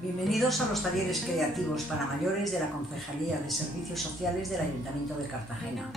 Bienvenidos a los talleres creativos para mayores de la Concejalía de Servicios Sociales del Ayuntamiento de Cartagena.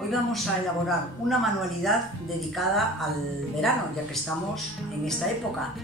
Hoy vamos a elaborar una manualidad dedicada al verano, ya que estamos en esta época.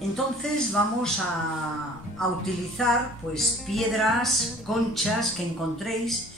Entonces vamos a, utilizar pues, piedras, conchas que encontréis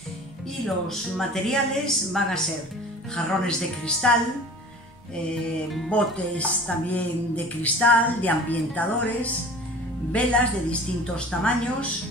y los materiales van a ser jarrones de cristal, eh, botes también de cristal, de ambientadores, velas de distintos tamaños,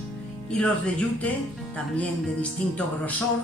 hilos de yute también de distinto grosor,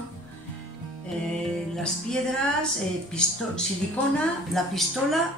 eh, las piedras, eh, silicona, la pistola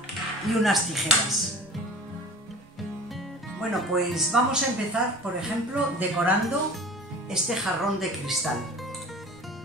y unas tijeras. Bueno, pues vamos a empezar, por ejemplo, decorando este jarrón de cristal.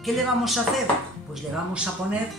¿Qué le vamos a hacer? Pues le vamos a poner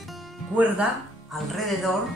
cuerda alrededor,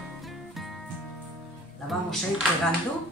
la vamos a ir pegando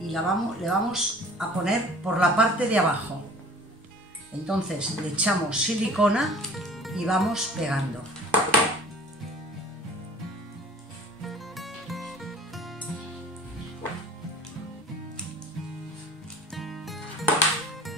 y la vamos, le vamos a poner por la parte de abajo. Entonces le echamos silicona y vamos pegando.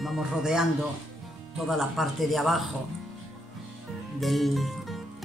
Vamos rodeando toda la parte de abajo del,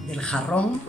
del jarrón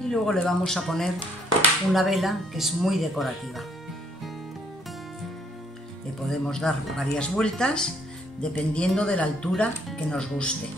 y luego le vamos a poner una vela que es muy decorativa. Le podemos dar varias vueltas dependiendo de la altura que nos guste.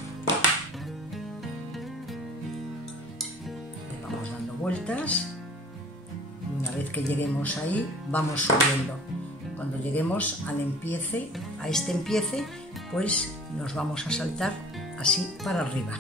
Le vamos dando vueltas. Una vez que lleguemos ahí, vamos subiendo. Cuando lleguemos al empiece, a este empiece, pues nos vamos a saltar así para arriba.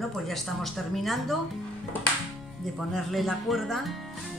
Bueno, pues ya estamos terminando de ponerle la cuerda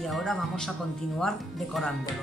y ahora vamos a continuar decorándolo.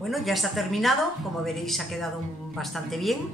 Bueno, ya está terminado, como veréis ha quedado bastante bien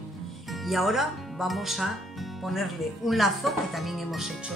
y ahora vamos a ponerle un lazo que también hemos hecho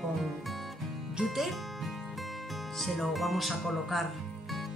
con yute se lo vamos a colocar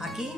aquí.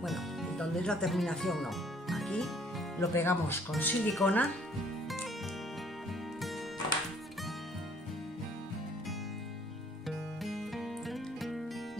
Bueno, donde es la terminación no. Aquí lo pegamos con silicona.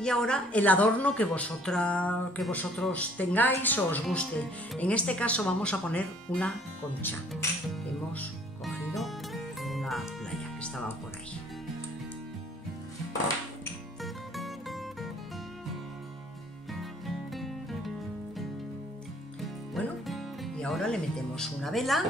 Y ahora el adorno que, que vosotros tengáis o os guste. En este caso vamos a poner una concha que hemos cogido en una playa que estaba por ahí. Bueno, y ahora le metemos una vela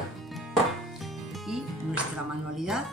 y nuestra manualidad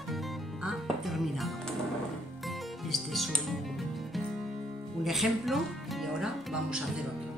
ha terminado. Este es un, un ejemplo y ahora vamos a hacer otro.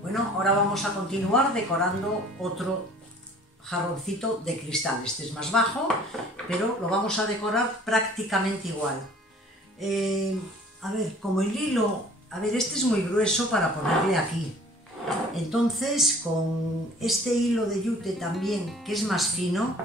Bueno, ahora vamos a continuar decorando otro jarroncito de cristal. Este es más bajo, pero lo vamos a decorar prácticamente igual. Eh, a ver, como el hilo, a ver, este es muy grueso para ponerle aquí. Entonces, con este hilo de yute también, que es más fino,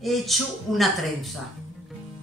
he hecho una trenza.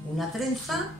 Una trenza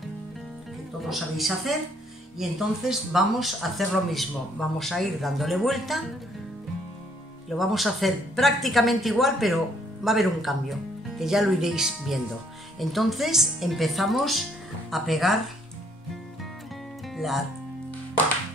que todos sabéis hacer y entonces vamos a hacer lo mismo. Vamos a ir dándole vuelta. Lo vamos a hacer prácticamente igual, pero va a haber un cambio, que ya lo iréis viendo. Entonces empezamos a pegar la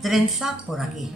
trenza por aquí.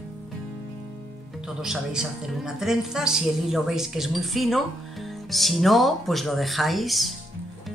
Todos sabéis hacer una trenza, si el hilo veis que es muy fino, si no, pues lo dejáis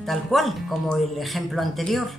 tal cual, como el ejemplo anterior.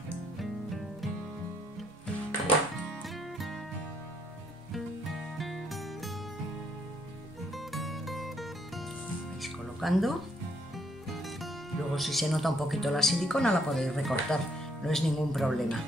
Luego si se nota un poquito la silicona la podéis recortar, no es ningún problema.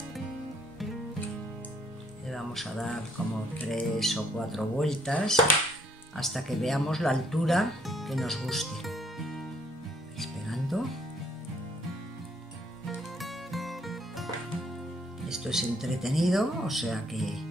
Le vamos a dar como tres o cuatro vueltas hasta que veamos la altura que nos guste. Pegando. Esto es entretenido, o sea que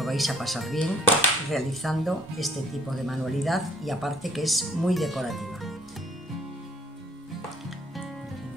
lo vais a pasar bien realizando este tipo de manualidad y aparte que es muy decorativa.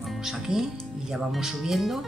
Vamos aquí y ya vamos subiendo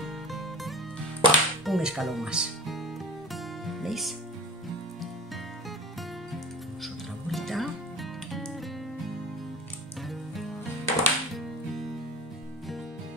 un escalón más. ¿Veis? otra vuelta.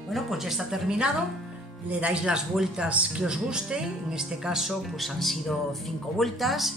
Bueno, pues ya está terminado. Le dais las vueltas que os guste. En este caso, pues han sido cinco vueltas.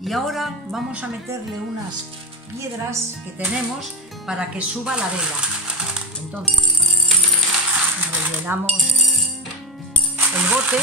Y ahora vamos a meterle unas piedras que tenemos para que suba la vela. Entonces, rellenamos el bote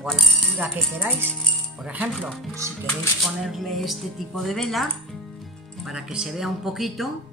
o a la altura que queráis. Por ejemplo, si queréis ponerle este tipo de vela para que se vea un poquito,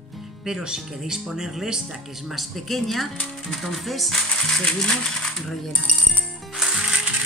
pero si queréis ponerle esta que es más pequeña, entonces seguimos rellenando.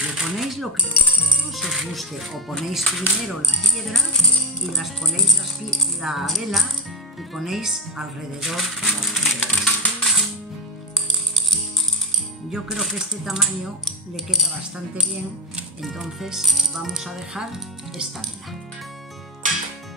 Le ponéis lo que os guste, o ponéis primero la piedra y las ponéis la vela y ponéis alrededor las piedras. Yo creo que este tamaño le queda bastante bien, entonces vamos a dejar esta vela.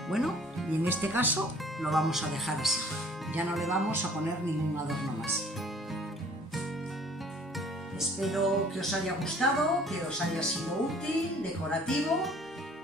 Bueno, y en este caso lo vamos a dejar así ya no le vamos a poner ningún adorno más. Espero que os haya gustado, que os haya sido útil, decorativo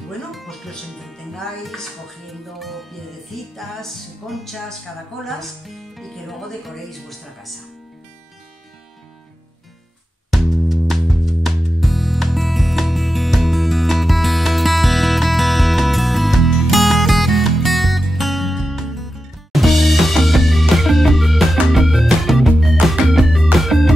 y bueno, pues que os entretengáis cogiendo piedrecitas, conchas, caracolas y que luego decoréis vuestra casa.